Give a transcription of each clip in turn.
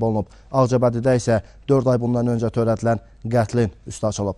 cəlb olunub. Ağcabədidə isə 4 ay bundan öncə törədilən qətlin üstü açılıb.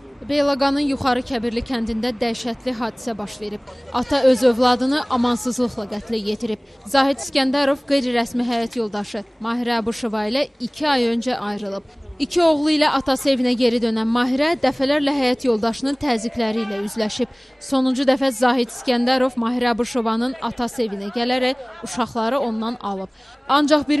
Beyləqanın Yuxarı Kəbirli kəndində dəhşətli hadisə baş verib. Ata öz övladını amansızlıqla qətlə yetirib. Zahid İskəndərov qeyri-rəsmi həyat yoldaşı Mahirə Abuşova ilə 2 ay öncə ayrılıb. İki oğlu ilə atası evinə geri dönən Mahirə dəfələrlə həyat yoldaşının təzyiqləri ilə üzləşib. Sonuncu dəfə Zahid İskəndərov Mahirə Abuşovanın atası evinə gələrək uşaqları ondan alıb. Ancaq bir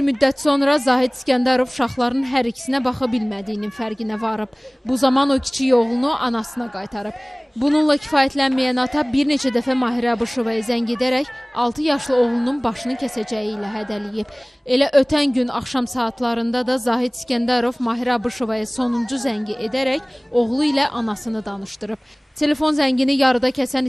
müddət sonra Zahid İskəndərov uşaqların hər ikisinə baxa bilmədiyinin fərqinə varıb. Bu zaman o kiçik oğlunu anasına qaytarıb. Bununla kifayətlənməyən ata bir neçə dəfə Mahirə Abuşovaya zəng edərək 6 yaşlı oğlunun başını kəsəcəyi ilə hədələyib. Elə ötən gün axşam saatlarında da Zahid İskəndərov Mahirə Abuşovaya sonuncu zəngi edərək oğlu ilə anasını danışdırıb. Telefon zəngini yarıda kəsən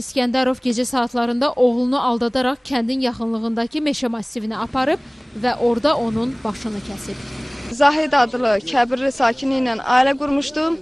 İskəndərov gecə saatlarında oğlunu aldadaraq kəndin yaxınlığındakı meşə massivinə aparıb və orada onun başını kəsib. Zahid adlı Kəbirli sakini ilə ailə qurmuşdum.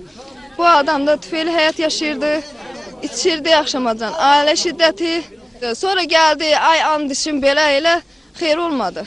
Bu adam da tüfeyli həyat yaşayırdı. İçirdi axşamacan. Ailə şiddəti. Sonra gəldi, ay and işim belə elə xeyir olmadı.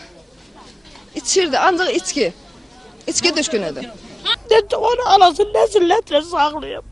İçirdi, ancaq içki. İçki düşkünüdür. Dedi onu anası nezilletle saklıyor.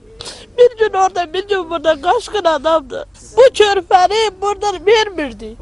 Bir gün orada bir gün burada kaçkın adamdı. Bu körpəni buradan vermirdi.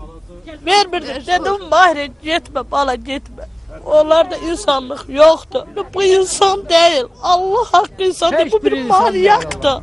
Vermirdi. Dedim Mahir gitme bala gitme. Onlarda insanlık yoktu. Bu insan değil. Allah hakkı insandır. Bu bir manyaktı.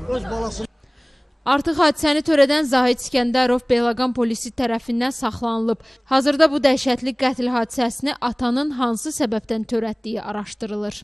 Artıq hadisəni törədən Zahid İskəndərov Beyləqan polisi tərəfindən saxlanılıb. Hazırda bu dəhşətli qətl hadisəsini atanın hansı səbəbdən törətdiyi araşdırılır.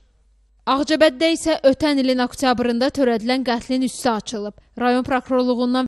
Ağcabəddə isə ötən ilin oktyabrında törədilən qətlin üstü açılıb. Rayon prokurorluğundan